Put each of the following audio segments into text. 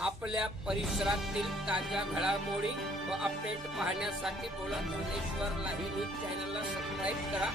आपल्या परिसरातील ताज्या घडामोडी व अपडेट पाहण्यासाठी बोला. धनेश्वर लाही न्यूज चॅनलला सबस्क्राईब करा.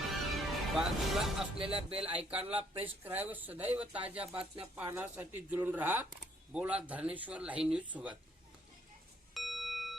बाजूला असलेल्या बेल आयकॉनला प्रेस करा व सदैव ताज्या बातम्या पाहण्यासाठी जुळून राहा. बोला धनेश्वर लाही न्यूज सोबत.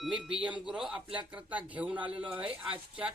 मी बी एम गुरु आपल्याकरता घेऊन आलेलो आहे आजच्या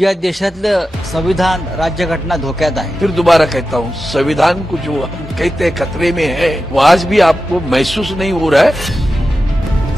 या देशातलं संविधान राज्यघटना धोक्यात आहे. फिर दोबारा कहता हूँ संविधान को जो हम कहते खतरे में है वो आज भी आपको महसूस नहीं हो रहा है।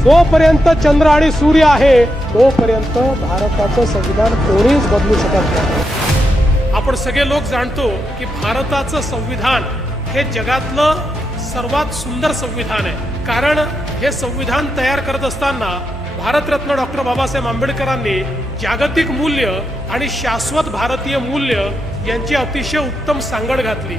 जोपर्यंत चंद्र आणि सूर्य आहे तोपर्यंत भारताचं संविधान कोणीच बदलू शकत नाही. आपण सगळे लोक जाणतो की भारताचं संविधान हे जगातलं सर्वात सुंदर संविधान आहे. कारण हे संविधान तयार करत असताना भारतरत्न डॉक्टर बाबासाहेब आंबेडकरांनी जागतिक मूल्य आणि शाश्वत भारतीय मूल्य यांची अतिशय उत्तम सांगड घातली.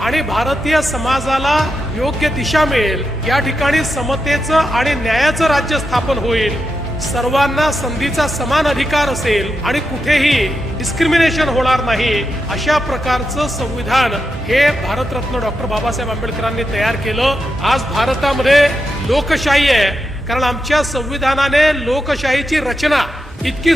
आणि भारतीय समाजाला योग्य दिशा मिळेल. या ठिकाणी समतेचं आणि न्यायाचं राज्य स्थापन होईल. सर्वांना संधीचा समान अधिकार असेल आणि कुठेही डिस्क्रिमिनेशन होणार नाही. अशा प्रकारचं संविधान हे भारतरत्न डॉक्टर बाबासाहेब आंबेडकरांनी तयार केलं. आज भारतामध्ये लोकशाही आहे. कारण आमच्या संविधानाने लोकशाहीची रचना इतकी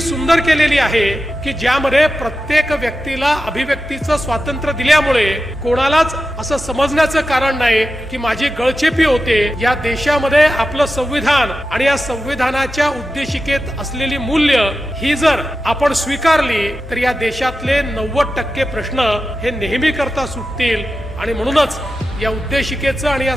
सुंदर केलेली आहे की ज्यामध्ये प्रत्येक व्यक्तीला अभिव्यक्तीचं स्वातंत्र्य दिल्यामुळे कोणालाच असं समजण्याचं कारण नाही की माझी गळचेपी होते. या देशामध्ये आपलं संविधान आणि या संविधानाच्या उद्देशिकेत असलेली मूल्य ही जर आपण स्वीकारली तर या देशातले नव्वद टक्के प्रश्न हे नेहमी करता सुटतील. आणि म्हणूनच या उद्देशिकेचं आणि या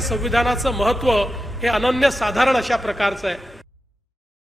संविधानाचं महत्त्व हे अनन्य साधारण अशा प्रकारचं आहे.